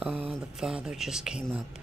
Oh, the father just came up.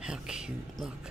How cute, look.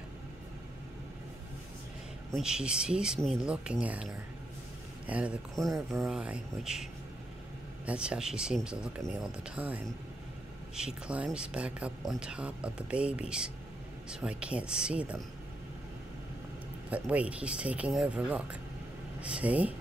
When she sees me looking at her out of the corner of her eye, which that's how she seems to look at me all the time, she climbs back up on top of the babies so I can't see them. But wait, he's taking over. Look. See?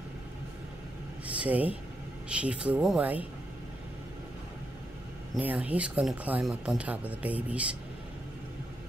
See? She flew away. Now he's going to climb up on top of the babies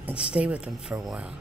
and stay with them for a while.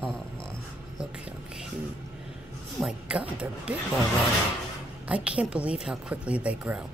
Oh, look how cute. Oh my god, they're big already. I can't believe how quickly they grow.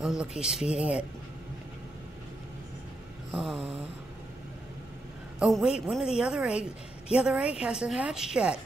Oh, look, he's feeding it. Oh. Oh, wait, one of the other eggs, the other egg hasn't hatched yet.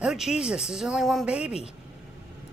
Oh, Jesus, there's only one baby.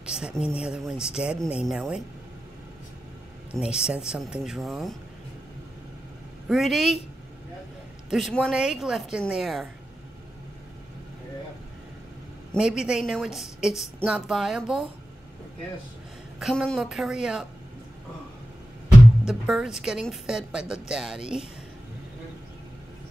Does that mean the other one's dead and they know it? And they sense something's wrong? Rudy? There's one egg left in there. Yeah, Maybe they know it's it's not viable. Yes. Come and look, hurry up. The bird's getting fed by the daddy.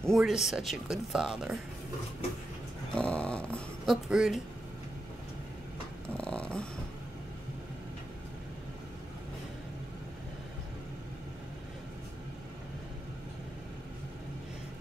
Ward is such a good father. Aw, look, Rude. Aw.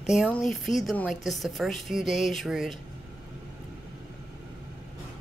They only feed them like this the first few days, Rude.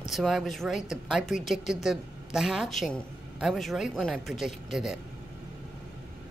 So I was right. The, I predicted the, the hatching. I was right when I predicted it.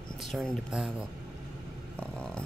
It's starting to babble. Aw.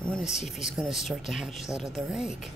I want to see if he's going to start to hatch that other egg.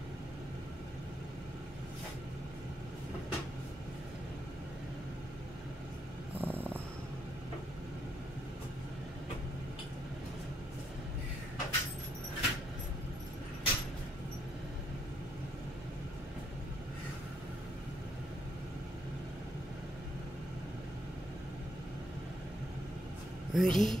Rudy,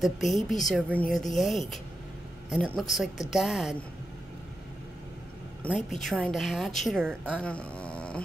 the baby's over near the egg, and it looks like the dad might be trying to hatch it, or I don't know.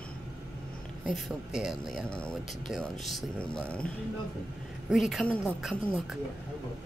I feel badly. I don't know what to do. I'll just leave it alone. Rudy, come and look. Come and look. Yeah, I look.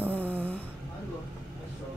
Aw. I look. I saw.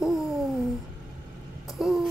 Ooh. Ooh.